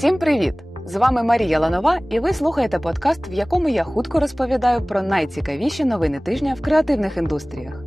Всім привіт! З вами Марія Ланова, і ви слухаєте подкаст, в якому я хутко розповідаю про найцікавіші новини тижня в креативних індустріях.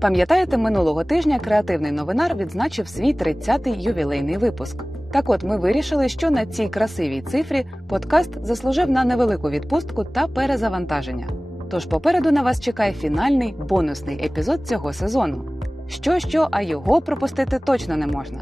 Пам'ятаєте, минулого тижня креативний новинар відзначив свій 30-й ювілейний випуск. Так от ми вирішили, що на цій красивій цифрі подкаст заслужив на невелику відпустку та перезавантаження. Тож попереду на вас чекає фінальний бонусний епізод цього сезону. Що, що, а його пропустити точно не можна.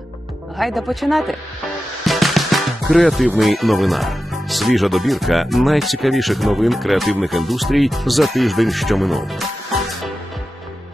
Гайда починати! Креативний новинар. Свіжа добірка найцікавіших новин креативних індустрій за тиждень, що минув.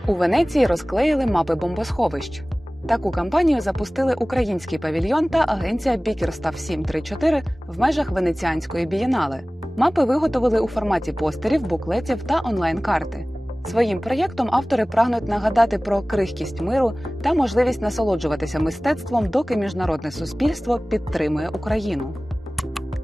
У Венеції розклеїли мапи бомбосховищ. Таку кампанію запустили український павільйон та агенція Бікерстав 734 в межах венеціанської бієнале. Мапи виготовили у форматі постерів, буклетів та онлайн-карти. Своїм проєктом автори прагнуть нагадати про крихкість миру та можливість насолоджуватися мистецтвом, доки міжнародне суспільство підтримує Україну.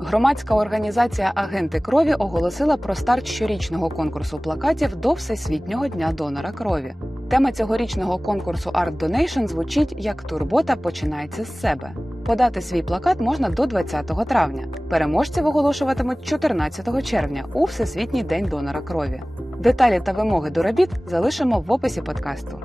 Громадська організація Агенти крові оголосила про старт щорічного конкурсу плакатів до Всесвітнього дня донора крові. Тема цьогорічного конкурсу Art Donation звучить як турбота починається з себе. Подати свій плакат можна до 20 травня. Переможців оголошуватимуть 14 червня у Всесвітній день донора крові. Деталі та вимоги до робіт залишимо в описі подкасту.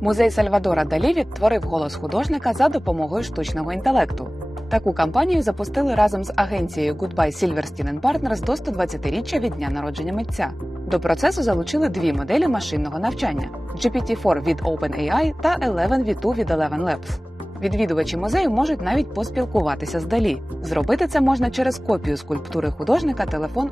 Музей Сальвадора Далі відтворив голос художника за допомогою штучного інтелекту. Таку кампанію запустили разом з агенцією Goodbye Silverstein Partners до 120-річчя від дня народження митця. До процесу залучили дві моделі машинного навчання: GPT-4 від OpenAI та Eleven V2 від Eleven Labs. Відвідувачі музею можуть навіть поспілкуватися з Далі. Зробити це можна через копію скульптури художника телефон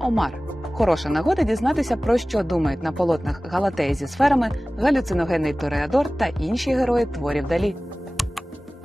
Омар. Хороша нагода дізнатися, про що думають на полотнах Галатеї зі сферами, галюциногенний Тореадор та інші герої творів Далі.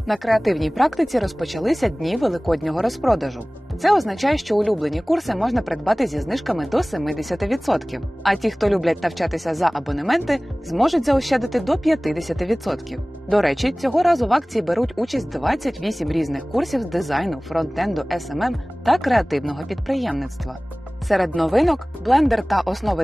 На креативній практиці розпочалися дні великоднього розпродажу. Це означає, що улюблені курси можна придбати зі знижками до 70%. А ті, хто люблять навчатися за абонементи, зможуть заощадити до 50%. До речі, цього разу в акції беруть участь 28 різних курсів з дизайну, фронтенду, SMM та креативного підприємництва. Серед новинок блендер та основи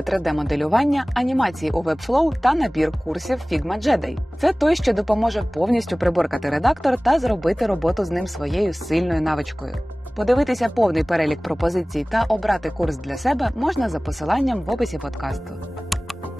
3D-моделювання, анімації у Webflow та набір курсів Figma Jedi. Це той, що допоможе повністю приборкати редактор та зробити роботу з ним своєю сильною навичкою. Подивитися повний перелік пропозицій та обрати курс для себе можна за посиланням в описі подкасту.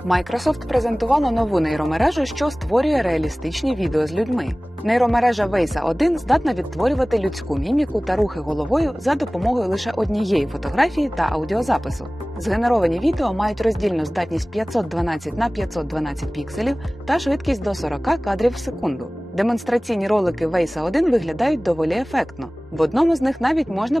Microsoft презентувала нову нейромережу, що створює реалістичні відео з людьми. Нейромережа Вейса 1 здатна відтворювати людську міміку та рухи головою за допомогою лише однієї фотографії та аудіозапису. Згенеровані відео мають роздільну здатність 512 на 512 пікселів та швидкість до 40 кадрів в секунду. Демонстраційні ролики Вейса 1 виглядають доволі ефектно. В одному з них навіть можна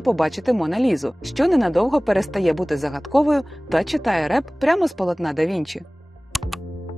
побачити Моналізу, що ненадовго перестає бути загадковою та читає реп прямо з полотна да Вінчі.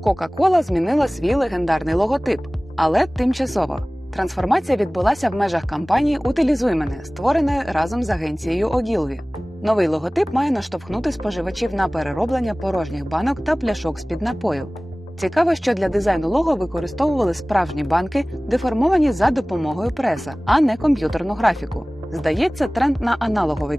Кока-Кола змінила свій легендарний логотип, але тимчасово. Трансформація відбулася в межах кампанії Утилізуй мене, створеної разом з агенцією Огілві. Новий логотип має наштовхнути споживачів на перероблення порожніх банок та пляшок з під напою. Цікаво, що для дизайну лого використовували справжні банки, деформовані за допомогою преса, а не комп'ютерну графіку. Здається, тренд на аналоговий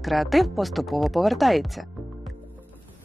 креатив поступово повертається.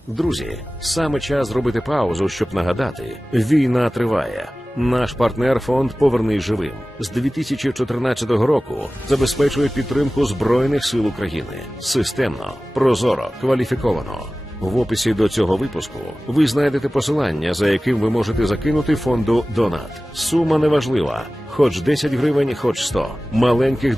Друзі, саме час зробити паузу, щоб нагадати: війна триває. Наш партнер фонд Повернись живим з 2014 року забезпечує підтримку збройних сил України системно, прозоро, кваліфіковано. В описі до цього випуску ви знайдете посилання, за яким ви можете закинути фонду Донат. Сума неважлива, хоч 10 гривень, хоч 100. Маленьких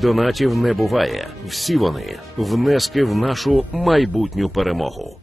донатів не буває. Всі вони внески в нашу майбутню перемогу.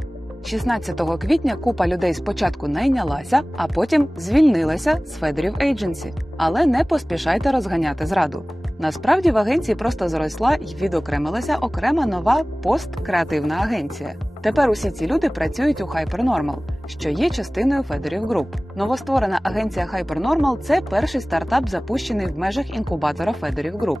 16 квітня купа людей спочатку найнялася, а потім звільнилася з Федорів Agency. Але не поспішайте розганяти зраду. Насправді в агенції просто зросла і відокремилася окрема нова посткреативна агенція. Тепер усі ці люди працюють у Hypernormal, що є частиною Федорів Group. Новостворена агенція Hypernormal – це перший стартап, запущений в межах інкубатора Федорів Group.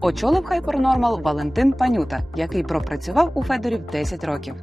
Очолив Hypernormal Валентин Панюта, який пропрацював у Федорів 10 років.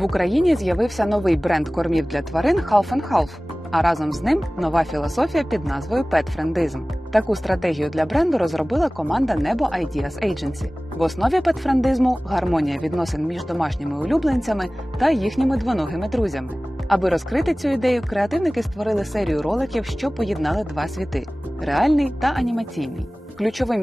В Україні з'явився новий бренд кормів для тварин Half and Half, а разом з ним нова філософія під назвою Petfriendism. Таку стратегію для бренду розробила команда Nebo Ideas Agency. В основі петфрендизму гармонія відносин між домашніми улюбленцями та їхніми двоногими друзями. Аби розкрити цю ідею, креативники створили серію роликів, що поєднали два світи реальний та анімаційний. Ключовим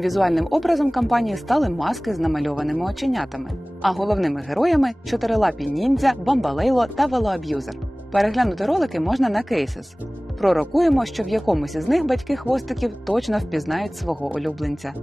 візуальним образом кампанії стали маски з намальованими оченятами, а головними героями чотирилапі ніндзя, бомбалейло та велоаб'юзер. Переглянути ролики можна на Cases. Пророкуємо, що в якомусь із них батьки хвостиків точно впізнають свого улюбленця.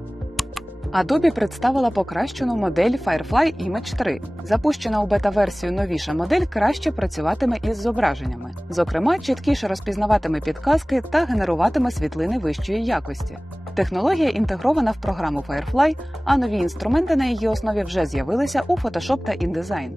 Adobe представила покращену модель Firefly Image 3. Запущена у бета-версію новіша модель краще працюватиме із зображеннями. Зокрема, чіткіше розпізнаватиме підказки та генеруватиме світлини вищої якості. Технологія інтегрована в програму Firefly, а нові інструменти на її основі вже з'явилися у Photoshop та InDesign.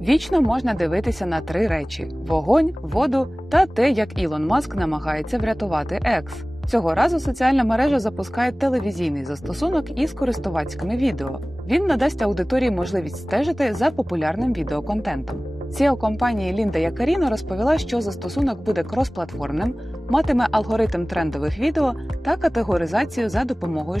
Вічно можна дивитися на три речі: вогонь, воду та те, як Ілон Маск намагається врятувати X. Цього разу соціальна мережа запускає телевізійний застосунок із користувацькими відео. Він надасть аудиторії можливість стежити за популярним відеоконтентом. CEO компанії Лінда Якаріно розповіла, що застосунок буде кросплатформним, матиме алгоритм трендових відео та категоризацію за допомогою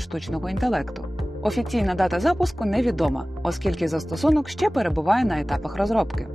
штучного інтелекту. Офіційна дата запуску невідома, оскільки застосунок ще перебуває на етапах розробки.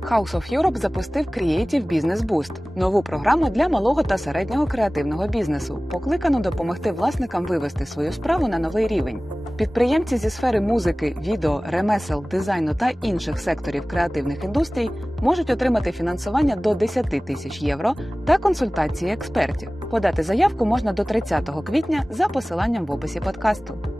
House of Europe запустив Creative Business Boost – нову програму для малого та середнього креативного бізнесу, покликану допомогти власникам вивести свою справу на новий рівень. Підприємці зі сфери музики, відео, ремесел, дизайну та інших секторів креативних індустрій можуть отримати фінансування до 10 тисяч євро та консультації експертів. Подати заявку можна до 30 квітня за посиланням в описі подкасту.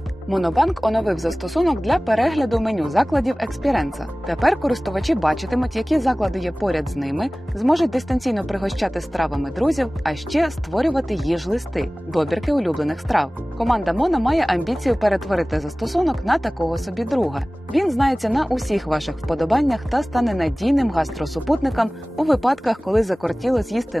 Монобанк оновив застосунок для перегляду меню закладів Експіренца. Тепер користувачі бачитимуть, які заклади є поряд з ними, зможуть дистанційно пригощати стравами друзів, а ще створювати їж-листи, добірки улюблених страв. Команда Моно має амбіцію перетворити застосунок на такого собі друга. Він знається на усіх ваших вподобаннях та стане надійним гастросупутником у випадках, коли закортіло з'їсти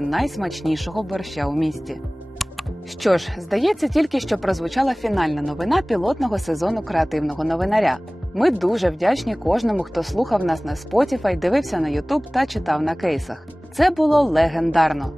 найсмачнішого борща у місті. Що ж, здається, тільки що прозвучала фінальна новина пілотного сезону креативного новинаря. Ми дуже вдячні кожному, хто слухав нас на Spotify, дивився на YouTube та читав на кейсах. Це було легендарно.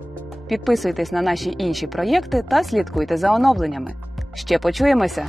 Підписуйтесь на наші інші проєкти та слідкуйте за оновленнями. Ще почуємося!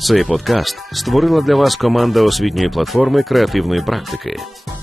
Цей подкаст створила для вас команда освітньої платформи креативної практики.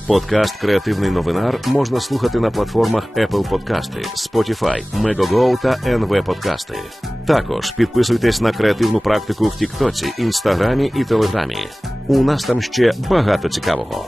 Подкаст Креативний новинар можна слухати на платформах Apple Podcasts, Spotify, Megogo та NV Подкасти. Також підписуйтесь на креативну практику в Тіктоці, Інстаграмі і Телеграмі. У нас там ще багато цікавого.